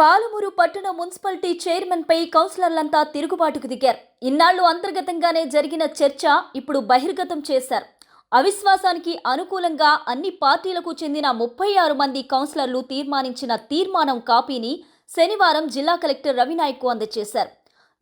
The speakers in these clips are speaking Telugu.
పాలమూరు పట్టణ మున్సిపాలిటీ చైర్మన్ పై కౌన్సిలర్లంతా తిరుగుబాటుకు దిగారు. ఇన్నాళ్ళు అంతర్గతంగానే జరిగిన చర్చ ఇప్పుడు బహిర్గతం చేశారు. అవిశ్వాసానికి అనుకూలంగా అన్ని పార్టీలకు చెందిన ముప్పై ఆరు మంది కౌన్సిలర్లు తీర్మానించిన తీర్మానం కాపీని శనివారం జిల్లా కలెక్టర్ రవినాయక్కు అందజేశారు.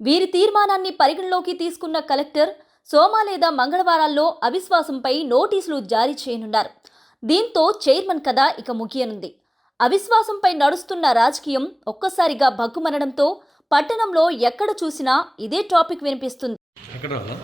వీరి తీర్మానాన్ని పరిగణలోకి తీసుకున్న కలెక్టర్ సోమ లేదా మంగళవారాల్లో అవిశ్వాసంపై నోటీసులు జారీ చేయనున్నారు. దీంతో చైర్మన్ కథ ఇక ముగియనుంది. అవిశ్వాసంపై నడుస్తున్న రాజకీయం ఒక్కసారిగా భగ్గుమనడంతో పట్టణంలో ఎక్కడ చూసినా ఇదే టాపిక్ వినిపిస్తుంది ఎక్కడ రావాలా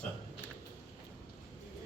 సార్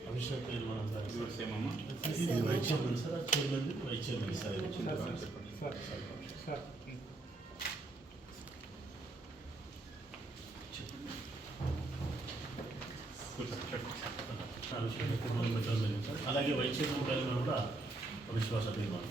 అభిషేక్ నిర్మాణం సార్ ఇది vice chairman sir chairman vice chairman sir sir అలాగే వైస్ చైర్మన్ కూడా అవిశ్వాస తీర్మానం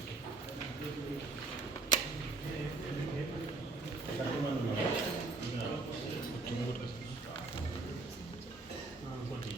ఎంతమంది ఉన్నారు? ఇంకా ఆ, ఇంకోటి.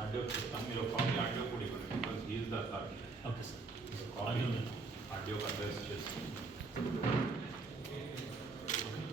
ఆడియో చెప్తాను మీరు కాపీ ఆడియో కూడా ఇవ్వండి because he's the authority okay sir copy audio address చేసి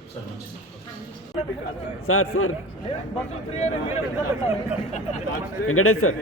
sir sir sir Venkatesh sir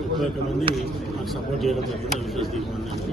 ముప్పై ఒక్క మంది నాకు సపోర్ట్ చేయడం జరిగింది అవిశ్వాస తీర్మానానికి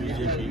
బీజేపీ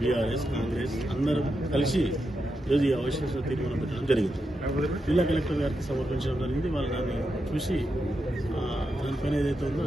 బీఆర్ఎస్ కాంగ్రెస్ అందరూ కలిసి ఈరోజు ఈ అవశేష తీర్మానం పెట్టడం జరిగింది. జిల్లా కలెక్టర్ గారికి సమర్పించడం జరిగింది. వాళ్ళు దాన్ని చూసి దానిపైన ఏదైతే ఉందో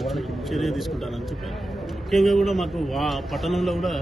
చర్య తీసుకుంటానని చెప్పారు. ముఖ్యంగా కూడా మాకు వా పట్టణంలో కూడా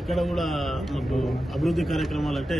ఇక్కడ కూడా మాకు అభివృద్ధి కార్యక్రమాలు అంటే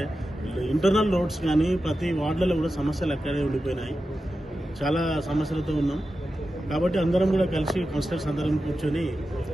ఇంటర్నల్ రోడ్స్ కానీ ప్రతి వార్డులలో కూడా సమస్యలు అక్కడే ఉండిపోయినాయి. చాలా సమస్యలతో ఉన్నాం. కాబట్టి అందరం కూడా కలిసి కౌన్సిలర్స్ అందరం కూర్చొని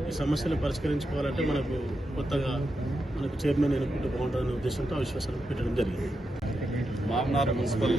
ఈ సమస్యలు పరిష్కరించుకోవాలంటే మనకు కొత్తగా మనకు చైర్మన్ ఎన్నుకుంటే బాగుంటుందనే ఉద్దేశంతో అవిశ్వాసాలు పెట్టడం జరిగింది. మామనార్ మున్సిపల్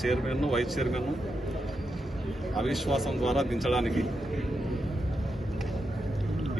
చైర్మన్ వైస్ చైర్మన్ అవిశ్వాసం ద్వారా దించడానికి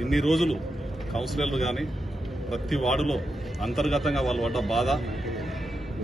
ఇన్ని రోజులు కౌన్సిలర్లు కానీ ప్రతి వార్డులో అంతర్గతంగా వాళ్ళు పడ్డ బాధ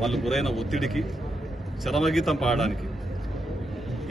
వాళ్ళు గురైన ఒత్తిడికి చరమగీతం పాడడానికి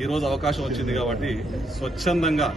ఈరోజు అవకాశం వచ్చింది కాబట్టి స్వచ్ఛందంగా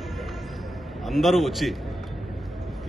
అందరూ వచ్చి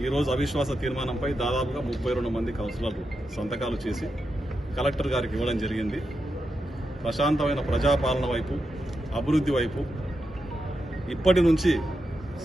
ఈరోజు అవిశ్వాస తీర్మానంపై దాదాపుగా ముప్పై రెండు మంది కౌన్సిలర్లు సంతకాలు చేసి కలెక్టర్ గారికి ఇవ్వడం జరిగింది. ప్రశాంతమైన ప్రజాపాలన వైపు అభివృద్ధి వైపు ఇప్పటి నుంచి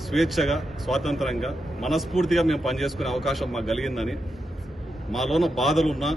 స్వేచ్ఛగా స్వాతంత్రంగా మనస్ఫూర్తిగా మేము పనిచేసుకునే అవకాశం మాకు కలిగిందని మాలోన బాధలున్నా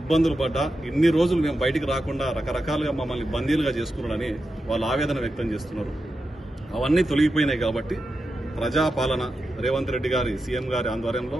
ఇబ్బందులు పడ్డా ఇన్ని రోజులు మేము బయటికి రాకుండా రకరకాలుగా మమ్మల్ని బందీలుగా చేసుకున్నాడని వాళ్ళు ఆవేదన వ్యక్తం చేస్తున్నారు. అవన్నీ తొలగిపోయినాయి కాబట్టి ప్రజాపాలన రేవంత్ రెడ్డి గారి సీఎం గారి ఆధ్వర్యంలో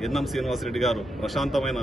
ఎన్ఎం శ్రీనివాసరెడ్డి గారు ప్రశాంతమైన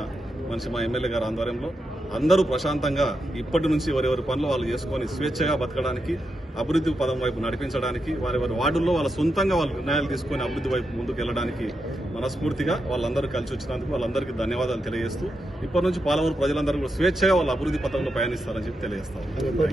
మనిషి మా ఎమ్మెల్యే గారి ఆధ్వర్యంలో అందరూ ప్రశాంతంగా ఇప్పటి నుంచి ఎవరెవరి పనులు వాళ్ళు చేసుకొని స్వేచ్ఛగా బతకడానికి అభివృద్ధి పదం వైపు నడిపించడానికి వారి వారి వార్డుల్లో వాళ్ళ సొంతంగా వాళ్ళు నిర్ణయాలు తీసుకొని అభివృద్ధి వైపు ముందుకు వెళ్ళడానికి మనస్ఫూర్తిగా వాళ్ళందరూ కలిసి వచ్చినందుకు వాళ్ళందరికీ ధన్యవాదాలు తెలియజేస్తూ ఇప్పటి నుంచి పాలమూరు ప్రజలందరూ కూడా స్వేచ్ఛగా వాళ్ళ అభివృద్ధి పథంలో పయనిస్తారని చెప్పి తెలియజేస్తాం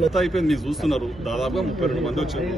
ఎంత అయిపోయింది మీరు చూస్తున్నారు? దాదాపుగా ముప్పై రెండు మంది వచ్చారు.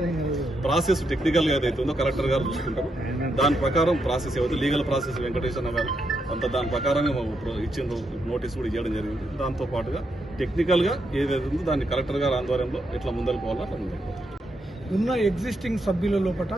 ప్రాసెస్ టెక్నికల్గా ఏదైతే ఉందో కలెక్టర్ గారు చూసుకుంటారు. దాని ప్రకారం ప్రాసెస్ ఏవైతే లీగల్ ప్రాసెస్ వెంకటేశ్వర గారు అంత దాని ప్రకారమే మాకు ఇప్పుడు ఇచ్చిండ్రు నోటీస్ కూడా ఇవ్వడం జరిగింది. దాంతో పాటుగా టెక్నికల్గా ఏదైతే ఉందో దాన్ని కలెక్టర్ గారి ఆధ్వర్యంలో ఎట్లా ముందరకు పోవాలో అట్లా ఉన్న ఎగ్జిస్టింగ్ సభ్యుల లోపల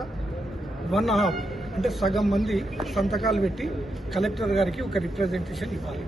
వన్ హాఫ్ అంటే సగం మంది సంతకాలు పెట్టి కలెక్టర్ గారికి ఒక రిప్రజెంటేషన్ ఇవ్వాలి.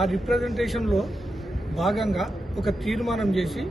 ఆ రిప్రజెంటేషన్లో భాగంగా ఒక తీర్మానం చేసి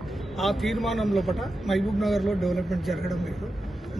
ఆ తీర్మానం లోపల మహబూబ్ నగర్లో డెవలప్మెంట్ జరగడం లేదు.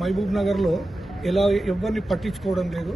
మహబూబ్ నగర్లో ఎలా ఎవరిని పట్టించుకోవడం లేదు.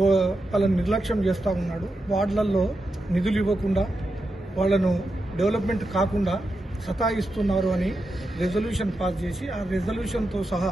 వాళ్ళని నిర్లక్ష్యం చేస్తూ ఉన్నాడు. వార్డులలో నిధులు ఇవ్వకుండా వాళ్ళను డెవలప్మెంట్ కాకుండా సతాయిస్తున్నారు అని రెజల్యూషన్ పాస్ చేసి ఆ రెజల్యూషన్తో సహా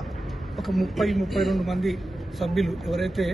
ఒక ముప్పై ముప్పై రెండు మంది సభ్యులు ఎవరైతే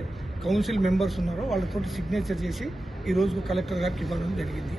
కౌన్సిల్ మెంబర్స్ ఉన్నారో వాళ్ళతో సిగ్నేచర్ చేసి ఈ రోజు కలెక్టర్ గారికి ఇవ్వడం జరిగింది.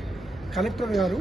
కలెక్టర్ గారు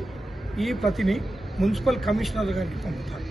ఈ ప్రతిని మున్సిపల్ కమిషనర్ గారికి పంపుతారు.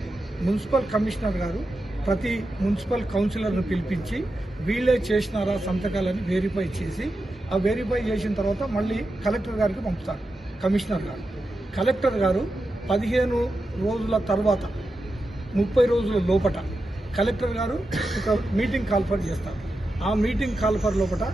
మున్సిపల్ కమిషనర్ గారు ప్రతి మున్సిపల్ కౌన్సిలర్ను పిలిపించి వీళ్ళే చేసినారా సంతకాలని వెరిఫై చేసి ఆ వెరిఫై చేసిన తర్వాత మళ్ళీ కలెక్టర్ గారికి పంపుతారు కమిషనర్ గారు. కలెక్టర్ గారు పదిహేను రోజుల తర్వాత ముప్పై రోజుల లోపట కలెక్టర్ గారు ఒక మీటింగ్ కాల్ఫర్ చేస్తారు. ఆ మీటింగ్ కాల్ఫర్ లోపట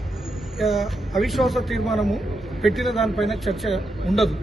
అవిశ్వాస తీర్మానము పెట్టిన దానిపైన చర్చ ఉండదు.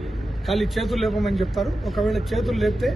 ఖాళీ చేతులు లేపమని చెప్తారు. ఒకవేళ చేతులు లేపితే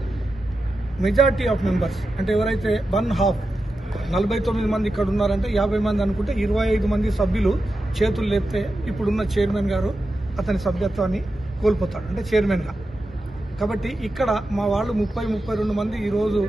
మెజారిటీ ఆఫ్ మెంబర్స్ అంటే ఎవరైతే వన్ హాఫ్ నలభై తొమ్మిది మంది ఇక్కడ ఉన్నారంటే యాభై మంది అనుకుంటే ఇరవై ఐదు మంది సభ్యులు చేతులు లేపితే ఇప్పుడున్న చైర్మన్ గారు అతని సభ్యత్వాన్ని కోల్పోతాడు అంటే చైర్మన్గా కాబట్టి ఇక్కడ మా వాళ్ళు ముప్పై ముప్పై రెండు మంది ఈరోజు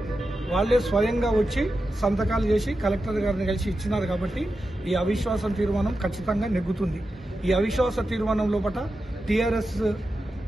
వాళ్ళే స్వయంగా వచ్చి సంతకాలు చేసి కలెక్టర్ గారిని కలిసి ఇచ్చినారు కాబట్టి ఈ అవిశ్వాసం తీర్మానం ఖచ్చితంగా నెగ్గుతుంది. ఈ అవిశ్వాస తీర్మానం లోపల టీఆర్ఎస్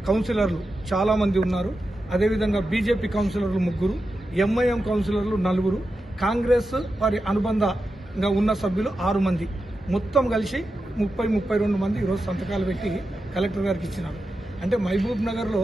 కౌన్సిలర్లు చాలామంది ఉన్నారు. అదేవిధంగా బీజేపీ కౌన్సిలర్లు ముగ్గురు ఎంఐఎం కౌన్సిలర్లు నలుగురు కాంగ్రెస్ వారి అనుబంధంగా ఉన్న సభ్యులు ఆరు మంది. మొత్తం కలిసి ముప్పై ముప్పై రెండు మంది ఈరోజు సంతకాలు పెట్టి కలెక్టర్ గారికి ఇచ్చినారు. అంటే మహబూబ్ నగర్లో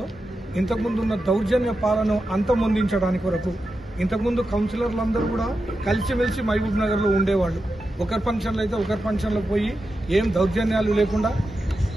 ఇంతకుముందు ఉన్న దౌర్జన్య పాలన అంతమొందించడానికి వరకు ఇంతకుముందు కౌన్సిలర్లందరూ కూడా కలిసిమెలిసి మహబూబ్ నగర్లో ఉండేవాళ్ళు. ఒకరి ఫంక్షన్లు అయితే ఒకరి ఫంక్షన్లో పోయి ఏం దౌర్జన్యాలు లేకుండా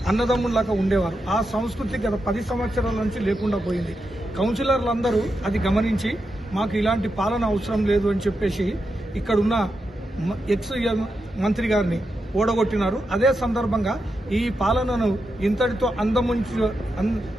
అన్నదమ్ముల్లాగా ఉండేవారు. ఆ సంస్కృతి గత పది సంవత్సరాల నుంచి లేకుండా పోయింది. కౌన్సిలర్లందరూ అది గమనించి మాకు ఇలాంటి పాలన అవసరం లేదు అని చెప్పేసి ఇక్కడున్న మ- ఎక్స్ మంత్రి గారిని ఓడగొట్టినారు. అదే సందర్భంగా ఈ పాలనను ఇంతటితో అందముంచు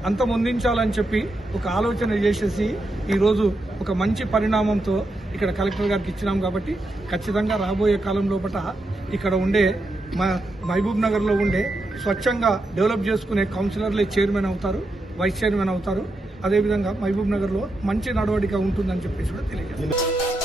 అంతమొందించాలని చెప్పి ఒక ఆలోచన చేసేసి ఈరోజు ఒక మంచి పరిణామంతో ఇక్కడ కలెక్టర్ గారికి ఇచ్చినాం కాబట్టి ఖచ్చితంగా రాబోయే కాలం లోపల ఇక్కడ ఉండే మా మహబూబ్ నగర్లో ఉండే స్వచ్ఛంగా డెవలప్ చేసుకునే కౌన్సిలర్లే చైర్మన్ అవుతారు వైస్ చైర్మన్ అవుతారు. అదేవిధంగా మహబూబ్ నగర్లో మంచి నడవడిక ఉంటుందని చెప్పేసి కూడా తెలియజేస్తారు